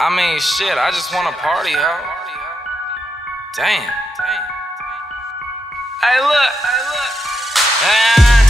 I mean, shit, I just wanna party, ho. Damn. Hey, look. Ah.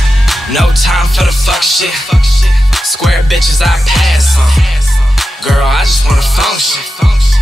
No time for the fuck shit. Square bitches I pass on. Girl, I just wanna function.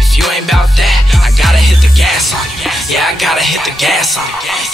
If you ain't about that, I gotta hit the gas on you. Yeah, I gotta hit the gas.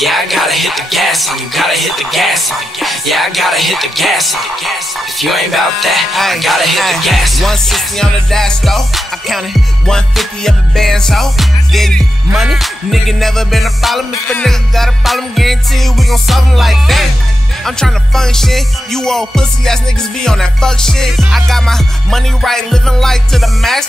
Yeah, I gotta hit the gas on you. Gotta hit the gas on you. Yeah, I gotta hit the gas on you. If you ain't about that, I gotta hit the gas. 160 on the dash though. I counted 150 of a band so getting money. Nigga never been a problem. If a nigga got a problem, guarantee we gon' solve them like that. I'm trying tryna function. You old pussy ass niggas be on that fuck shit. I got my money right, living life to the max.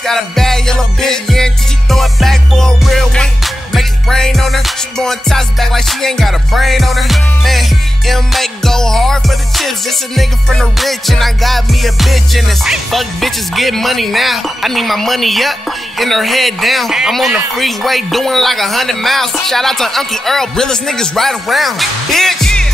Got a bad yellow bitch, guarantee she throw it back for a real one. Make it rain on her. She blowing toss back like she ain't got a brain on her. Man, it make go hard for the chips. Just a nigga from the rich, and I got me a bitch in this. Fuck bitches, get money now. I need my money up, in her head down. I'm on the freeway doing like a hundred miles. Shout out to Uncle Earl, realest niggas right around. Bitch!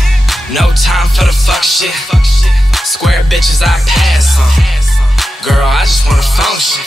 No time for the fuck shit. Square bitches I pass on. Girl, I just wanna function.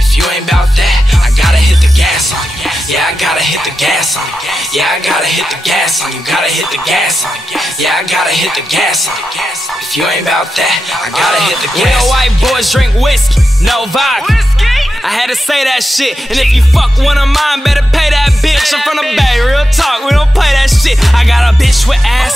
If you ain't about that, I gotta hit the gas on you. Yeah, I gotta hit the gas on you. Yeah, I gotta hit the gas on you. Gotta hit the gas on you. Yeah, I gotta hit the gas on you. If you ain't about that, I gotta hit the gas. Real white boys drink whiskey, no vodka. I had to say that shit. And if you fuck one of mine, better pay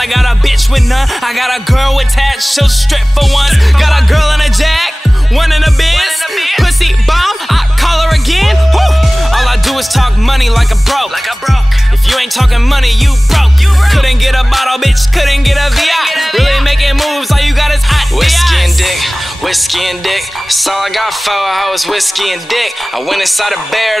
I got a bitch with none. I got a girl with tats, she'll strip for once. Got a girl in a jack, one in a biz. Pussy bomb, I call her again. Woo. All I do is talk money like a broke. Like I broke. If you ain't talking money, you broke. you Couldn't get a bottle, bitch, couldn't get a VI. Really making moves, all you got is hot Whiskey and dick, whiskey and dick. That's all I got for I was whiskey and dick. I went inside a bear,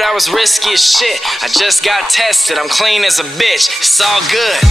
that was risky as shit. I just got tested, I'm clean as a bitch. It's all good.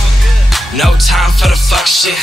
No time for the fuck shit.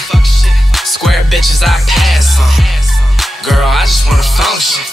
Square bitches I pass on. Girl, I just wanna function.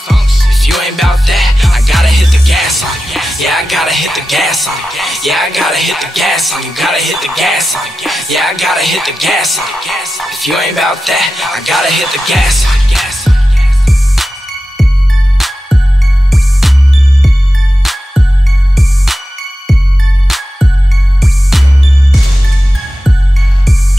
If you ain't about that, I gotta hit the gas on you. Yeah, I gotta hit the gas on you. Yeah, I gotta hit the gas on you. Gotta hit the gas on you. Yeah, I gotta hit the gas on. If you ain't about that, I gotta hit the gas on.